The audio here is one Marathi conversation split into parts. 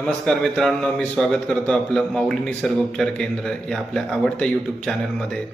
नमस्कार मित्रांनो मी स्वागत करतो आपलं माऊली निसर्गोपचार केंद्र या आपल्या आवडत्या यूट्यूब चॅनलमध्ये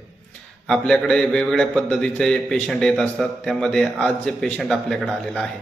आपल्याकडे वेगवेगळ्या पद्धतीचे पेशंट येत असतात त्यामध्ये आज जे पेशंट आपल्याकडे आलेलं आहे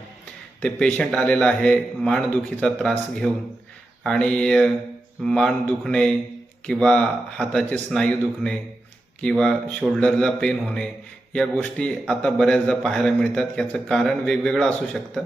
ते पेशंट आलेलं आहे मानदुखीचा त्रास घेऊन आणि मान दुखणे किंवा हाताचे स्नायू दुखणे किंवा शोल्डरला पेन होणे या गोष्टी आता बऱ्याचदा पाहायला मिळतात. याचं कारण वेगवेगळं असू शकतं.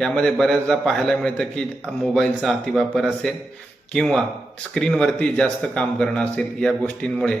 यामध्ये बऱ्याचदा पाहायला मिळतं की मोबाईलचा अतिवापर असेल किंवा स्क्रीनवरती जास्त काम करणं असेल या गोष्टींमुळे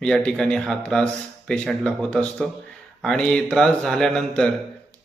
या ठिकाणी हा त्रास पेशंटला होत असतो. आणि त्रास झाल्यानंतर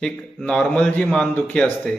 एक नॉर्मल जी मानदुखी असते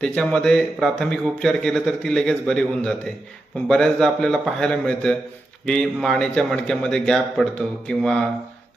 त्याच्यामध्ये प्राथमिक उपचार केले तर ती लगेच बरी होऊन जाते. पण बऱ्याचदा आपल्याला पाहायला मिळतं हे मानेच्या मणक्यामध्ये गॅप पडतो किंवा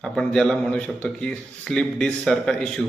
आपण ज्याला म्हणू शकतो की स्लिप डिस्क सारखा इश्यू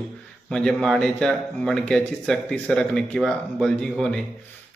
म्हणजे मानेच्या मणक्याची चकती सरकणे किंवा बल्जिंग होणे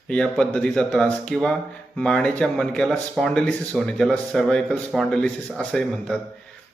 या पद्धतीचा त्रास किंवा मानेच्या मणक्याला स्पॉन्डलिसिस होणे ज्याला सर्वायकल स्पॉन्डलिसिस असंही म्हणतात.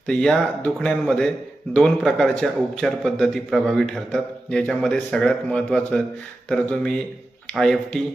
तर या दुखण्यांमध्ये दोन प्रकारच्या उपचार पद्धती प्रभावी ठरतात. याच्यामध्ये सगळ्यात महत्त्वाचं तर तुम्ही आय एफ टी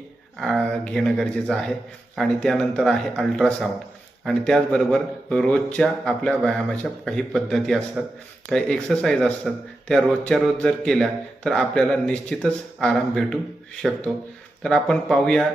घेणं गरजेचं आहे. आणि त्यानंतर आहे अल्ट्रासाऊंड. आणि त्याचबरोबर रोजच्या आपल्या व्यायामाच्या काही पद्धती असतात काही एक्सरसाइज असतात. त्या रोजच्या रोज जर केल्या तर आपल्याला निश्चितच आराम भेटू शकतो. तर आपण पाहूया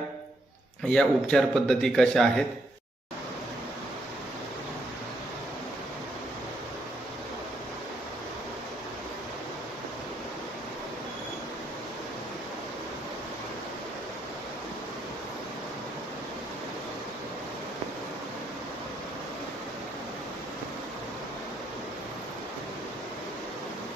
या उपचार पद्धती कशा आहेत.